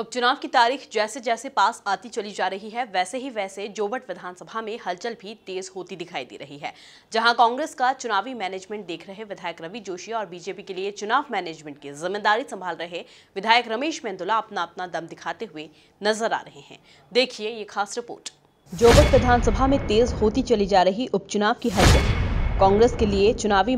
उपचुनाव की तारीख जैसे जैसे पास आती चली जा रही है, वैसे ही वैसे जोबट विधानसभा में हलचल भी तेज होती दिखाई दे रही है। जहाँ कांग्रेस का चुनावी मैनेजमेंट देख रहे विधायक रवि जोशी और बीजेपी के लिए चुनाव मैनेजमेंट की ज़िम्मेदारी संभाल रहे विधायक रमेश मेंदुला अपना अपना दम दिखाते हुए नज़र आ रहे हैं। देखिए ये खास रिपोर्ट। जोबट विधानसभा में तेज होती चली जा रही उपचुनाव की हलचल। कांग्रेस के लिए चुनावी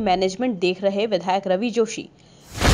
मैनेजमेंट देख रहे विधायक रवि जोशी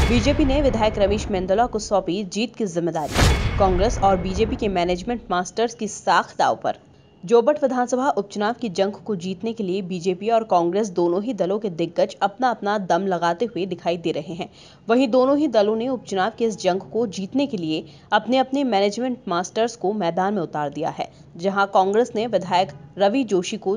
बीजेपी ने विधायक रमेश मेंदोला को सौंपी जीत की ज़िम्मेदारी। कांग्रेस और बीजेपी के मैनेजमेंट मास्टर्स की साख दाव पर। जोबट विधानसभा उपचुनाव की जंग को जीतने के लिए बीजेपी और कांग्रेस दोनों ही दलों के दिग्गज अपना अपना दम लगाते हुए दिखाई दे रहे हैं। वहीं दोनों ही दलों ने उपचुनाव के इस जंग को जीतने के लिए अपने अपने मैनेजमेंट मास्टर्स को मैदान में उतार दिया है, जहाँ कांग्रेस ने विधायक रवि जोशी को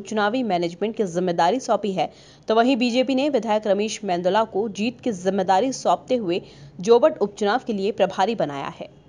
चुनावी मैनेजमेंट की ज़िम्मेदारी सौंपी है। तो वहीं बीजेपी ने विधायक रमेश मेंदोला को जीत की ज़िम्मेदारी सौंपते हुए जोबट उपचुनाव के लिए प्रभारी बनाया है।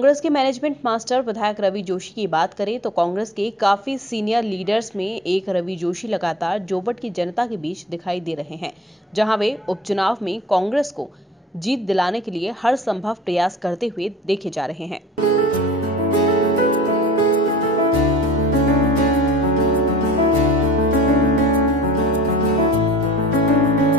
कांग्रेस के मैनेजमेंट मास्टर विधायक रवि जोशी की बात करें तो कांग्रेस के काफ़ी सीनियर लीडर्स में एक रवि जोशी लगातार जोबट की जनता के बीच दिखाई दे रहे हैं, जहाँ वे उपचुनाव में कांग्रेस को जीत दिलाने के लिए हर संभव प्रयास करते हुए देखे जा रहे हैं।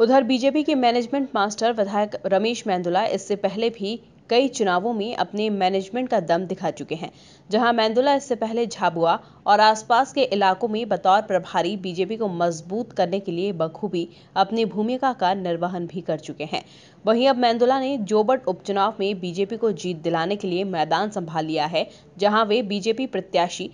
उधर बीजेपी के मैनेजमेंट मास्टर विधायक रमेश मेंदुला इससे पहले भी कई चुनावों में अपने मैनेजमेंट का दम दिखा चुके हैं, जहाँ मैंदुला इससे पहले झाबुआ और आसपास के इलाकों में बतौर प्रभारी बीजेपी को मज़बूत करने के लिए बखूबी अपनी भूमिका का निर्वहन भी कर चुके हैं। वहीं अब मैंदुला ने जोबट उपचुनाव में बीजेपी को जीत दिलाने के लिए मैदान संभाल लिया है, जहाँ वे बीजेपी प्रत्याशी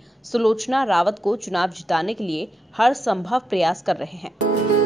सुलोचना रावत को चुनाव जिताने के लिए हर संभव प्रयास कर रहे हैं।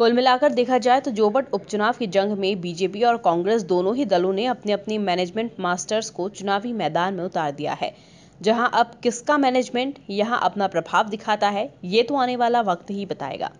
कुल मिलाकर देखा जाए तो जोबट उपचुनाव की जंग में बीजेपी और कांग्रेस दोनों ही दलों ने अपने अपने मैनेजमेंट मास्टर्स को चुनावी मैदान में उतार दिया है। जहाँ अब किसका मैनेजमेंट यहाँ अपना प्रभाव दिखाता है, ये तो आने वाला वक्त ही बताएगा।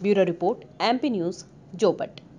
Bureau report MP news Jobat.